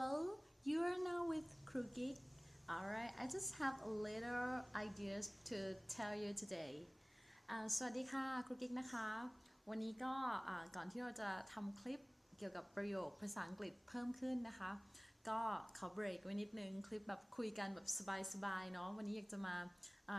Hello, you are now with Krugik. Alright, I just have a little ideas to tell you today. สวัสดีค่ะครูกิ๊กนะคะ วันนี้ก็ก่อนที่เราจะทำคลิปเกี่ยวกับประโยคภาษาอังกฤษเพิ่มขึ้นนะคะ ก็ขอเบรกไว้นิดนึง คลิปแบบคุยกันแบบสบายๆเนาะ วันนี้อยากจะมา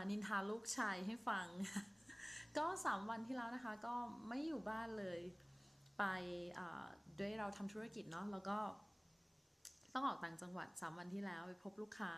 นินทาลูกชายให้ฟัง ก็ 3 วันที่แล้วนะคะ ก็ไม่อยู่บ้านเลย ไปด้วยเราทำธุรกิจเนาะ แล้วก็ ต้องออกต่างจังหวัด 3 วันที่แล้วไปพบลูกค้า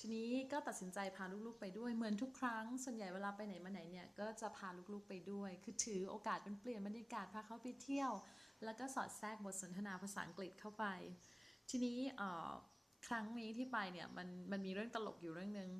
ทีนี้ก็ตัดสินใจพาลูกๆไปด้วยเหมือนทุกครั้ง ส่วนใหญ่เวลาไปไหนมาไหนเนี่ยก็จะพาลูกๆไปด้วย คือถือโอกาสเป็นเปลี่ยนบรรยากาศพาเขาไปเที่ยว แล้วก็สอดแทรกบทสนทนาภาษาอังกฤษเข้าไป ทีนี้ครั้งนี้ที่ไปเนี่ยมันมันมีเรื่องตลกอยู่เรื่องหนึ่ง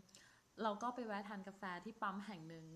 เราก็ไปแวะทานกาแฟที่ปั๊มแห่งหนึ่ง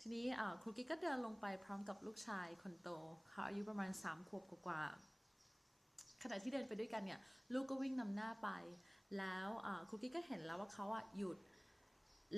ทีนี้ครูกิ๊กก็เดินลงไปพร้อมกับลูกชายคนโตเขาอายุประมาณ3ขวบกว่าๆ ขณะที่เดินไปด้วยกันเนี่ยลูกก็วิ่งนำหน้าไป แล้วครูกี้ก็เห็นแล้วว่าเขาอะหยุด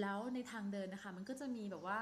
แล้วในทางเดินนะคะ มันก็จะมีแบบว่า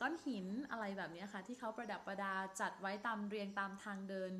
ก้อนหินอะไรแบบนี้ค่ะ ที่เขาประดับประดาจัดไว้ตามเรียงตามทางเดิน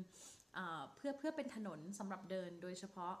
เพื่อเพื่อเป็นถนนสำหรับเดินโดยเฉพาะ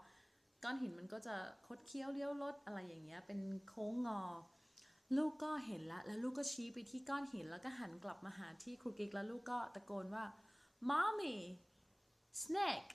ก้อนหินมันก็จะคดเคี้ยวเลี้ยวรถอะไรอย่างเงี้ยเป็นโค้งงอ ลูกก็เห็นล้วแล้วลูกก็ชี้ไปที่ก้อนหินแล้วก็หันกลับมาหาที่ครูกิกแล้วลูกก็ตะโกนว่า mommy snake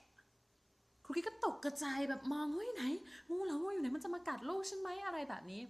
รูกิ๊กก็ตกกระจายแบบมองเฮ้ยไหนงูเหรองูอยู่ไหนมันจะมากัดลูกฉันไหมอะไรแบบนี้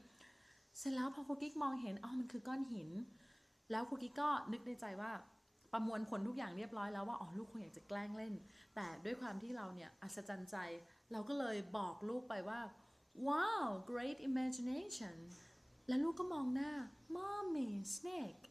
เสร็จแล้วพอครูกิ๊กมองเห็นอ๋อมันคือก้อนหิน แล้วครูกิ๊กก็นึกในใจว่าประมวลผลทุกอย่างเรียบร้อยแล้วว่าอ๋อลูกคงอยากจะแกล้งเล่น แต่ด้วยความที่เราเนี่ยอัศจรรย์ใจ เราก็เลยบอกลูกไปว่า wow great imagination แล้วลูกก็มองหน้า mommy snake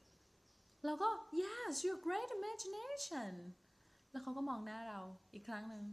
เราก็ yes your great imagination แล้วเขาก็มองหน้าเราอีกครั้งหนึ่ง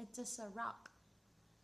it's just a rock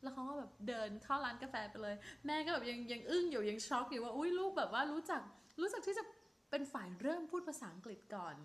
แล้วเขาก็แบบเดินเข้าร้านกาแฟไปเลย แม่ก็แบบยังยังอึ้งอยู่ยังช็อกอยู่ว่าอุ้ยลูกแบบว่ารู้จักรู้จักที่จะเป็นฝ่ายเริ่มพูดภาษาอังกฤษก่อน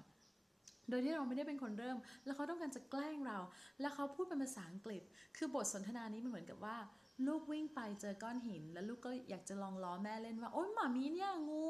โดยที่เราไม่ได้เป็นคนเริ่ม แล้วเขาต้องการจะแกล้งเรา แล้วเขาพูดเป็นภาษาอังกฤษ คือบทสนทนานี้มันเหมือนกับว่า ลูกวิ่งไปเจอก้อนหิน แล้วลูกก็อยากจะลองล้อแม่เล่นว่าโอ๊ยหมามีเนี่ยงู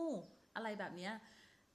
อะไรแบบเนี้ย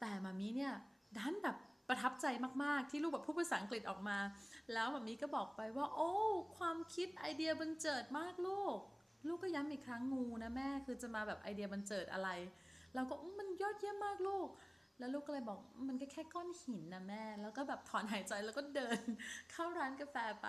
แต่หมามีเนี่ยดันแบบ ประทับใจมากๆ ที่ลูกแบบพูดภาษาอังกฤษออกมา แล้วหมามีก็บอกไปว่า โอ้ ความคิดไอเดียบันเจิดมากลูก ลูกก็ย้ำอีกครั้งงูนะแม่คือจะมาแบบไอเดียบันเจิดอะไร เราก็มันยอดเยี่ยมมากลูก แล้วลูกก็เลยบอกมันก็แค่ก้อนหินนะแม่ แล้วก็แบบถอนหายใจแล้วก็เดินเข้าร้านกาแฟไป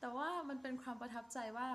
แต่ว่ามันเป็นความประทับใจว่า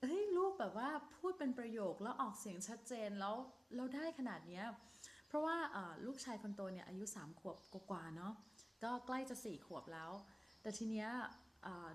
เฮ้ยลูกแบบว่าพูดเป็นประโยคแล้วออกเสียงชัดเจนแล้วเราได้ขนาดเนี้ย เพราะว่าลูกชายคนโตเนี่ยอายุ 3 ขวบกว่าๆเนาะก็ใกล้จะ 4 ขวบแล้ว แต่ทีเนี้ย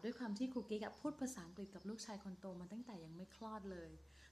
ด้วยความที่ครูกิ๊กพูดภาษาอังกฤษกับลูกชายคนโตมาตั้งแต่ยังไม่คลอดเลย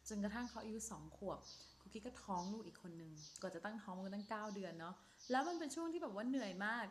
จนกระทั่งเขาอายุ 2 ขวบครูกิ๊กก็ท้องลูกอีกคนนึงก่อนจะตั้งท้องมันก็ตั้ง 9 เดือนเนาะแล้วมันเป็นช่วงที่แบบว่าเหนื่อยมาก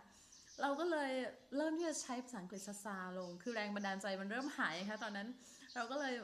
เราก็เลยเริ่มที่จะใช้ภาษาอังกฤษซาซาลง คือแรงบันดาลใจมันเริ่มหายค่ะตอนนั้นเราก็เลย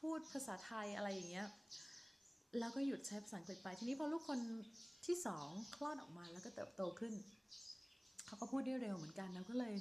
พูดภาษาไทยอะไรอย่างเงี้ย แล้วก็หยุดใช้ภาษาอังกฤษไป ทีนี้พอลูกคนที่สองคลอดออกมาแล้วก็เติบโตขึ้น เขาก็พูดได้เร็วเหมือนกันเราก็เลย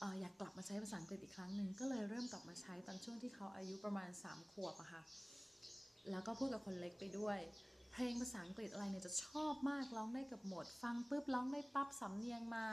เอออยากกลับมาใช้ภาษาอังกฤษอีกครั้งหนึ่งก็เลยเริ่มกลับมาใช้ตอนช่วงที่เขาอายุประมาณ 3 ขวบอะค่ะ แล้วก็พูดกับคนเล็กไปด้วย เพลงภาษาอังกฤษอะไรเนี่ยจะชอบมากร้องได้กับหมด ฟังปุ๊บร้องได้ปั๊บสำเนียงมา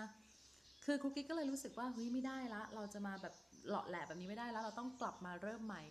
คือครูกิ๊กก็เลยรู้สึกว่าเฮ้ยไม่ได้ละ เราจะมาแบบเหลาะแหละแบบนี้ไม่ได้แล้วเราต้องกลับมาเริ่มใหม่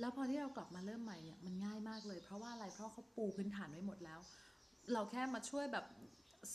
แล้วพอที่เรากลับมาเริ่มใหม่เนี่ยมันง่ายมากเลย เพราะว่าอะไรเพราะเขาปูพื้นฐานไว้หมดแล้ว เราแค่มาช่วยแบบ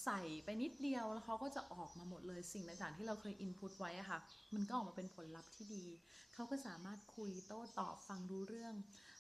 ใส่ไปนิดเดียวแล้วเขาก็จะออกมาหมดเลยสิ่งต่างๆที่เราเคยอินพุตไว้อะค่ะ มันก็ออกมาเป็นผลลัพธ์ที่ดี เขาก็สามารถคุยโต้ตอบฟังรู้เรื่อง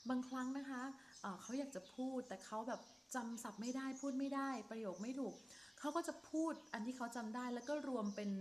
บางครั้งนะคะเอ่อเขาอยากจะพูดแต่เขาแบบจำศัพท์ไม่ได้พูดไม่ได้ประโยคไม่ถูกเขาก็จะพูดอันที่เขาจำได้แล้วก็รวมเป็น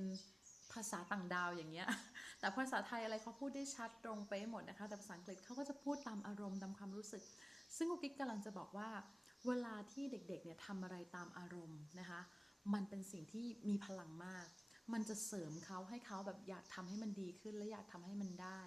ภาษาต่างดาวอย่างเงี้ย แต่ภาษาไทยอะไรเขาพูดได้ชัดตรงเป๊ะหมดนะคะ แต่ภาษาอังกฤษเขาก็จะพูดตามอารมณ์ตามความรู้สึก ซึ่งกุ๊กกิ๊กกำลังจะบอกว่า เวลาที่เด็กๆเนี่ยทำอะไรตามอารมณ์นะคะ มันเป็นสิ่งที่มีพลังมาก มันจะเสริมเขาให้เขาแบบอยากทำให้มันดีขึ้นและอยากทำให้มันได้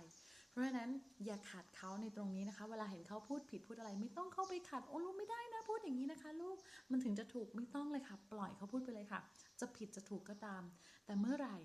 เพราะฉะนั้นอย่าขัดเขาในตรงนี้นะคะ เวลาเห็นเขาพูดผิดพูดอะไร ไม่ต้องเข้าไปขัดโอ้ลูกไม่ได้นะพูดอย่างนี้นะคะ ลูกมันถึงจะถูกไม่ต้องเลยค่ะ ปล่อยเขาพูดไปเลยค่ะ จะผิดจะถูกก็ตาม แต่เมื่อไหร่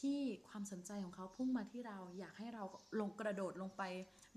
ที่ความสนใจของเขาพุ่งมาที่เราอยากให้เราลงกระโดดลงไป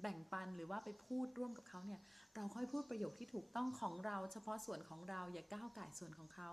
แบ่งปันหรือว่าไปพูดร่วมกับเขาเนี่ยเราค่อยพูดประโยคที่ถูกต้องของเรา เฉพาะส่วนของเราอย่าก้าวไก่ส่วนของเขา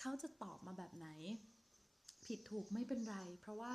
เขาจะตอบมาแบบไหน ผิดถูกไม่เป็นไร เพราะว่า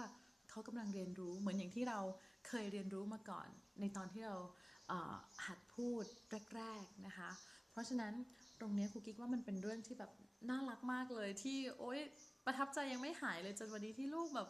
เขากำลังเรียนรู้เหมือนอย่างที่เราเคยเรียนรู้มาก่อน ในตอนที่เราหัดพูดแรกๆนะคะ เพราะฉะนั้นตรงนี้ครูกิ๊กว่ามันเป็นเรื่องที่แบบน่ารักมากเลยที่โอ๊ยประทับใจยังไม่หายเลยจนวันนี้ที่ลูกแบบ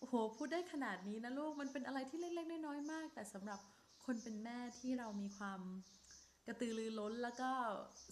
โหพูดได้ขนาดนี้นะลูกมันเป็นอะไรที่เล็กๆน้อยๆมาก แต่สำหรับคนเป็นแม่ที่เรามีความกระตือรือร้นแล้วก็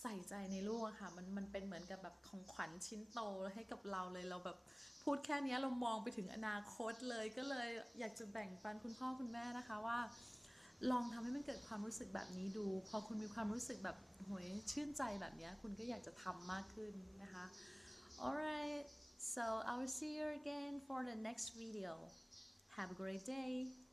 ใส่ใจในลูกอะค่ะมันมันเป็นเหมือนกับแบบของขวัญชิ้นโตให้กับเราเลยเราแบบพูดแค่นี้เรามองไปถึงอนาคตเลยก็เลยอยากจะแบ่งปันคุณพ่อคุณแม่นะคะว่า ลองทำให้มันเกิดความรู้สึกแบบนี้ดู พอคุณมีความรู้สึกแบบหวยชื่นใจแบบนี้คุณก็อยากจะทำมากขึ้นนะคะ alright so I will see you again for the next video have a great day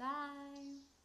bye